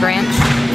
branch.